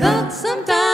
but sometimes.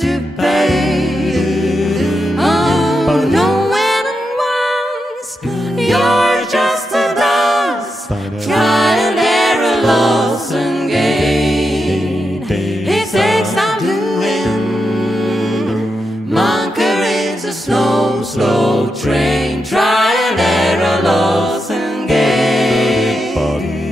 to pay. Oh, no one wants. you're just a dust, trying there a loss and gain. It takes time to win. Monkey is a slow, slow train, trying there a loss.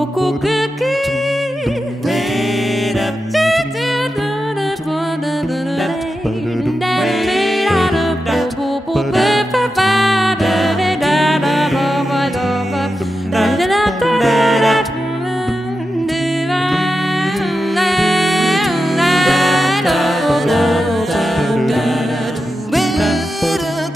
One place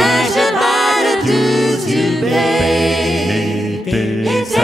Imagine how to do you, baby. It's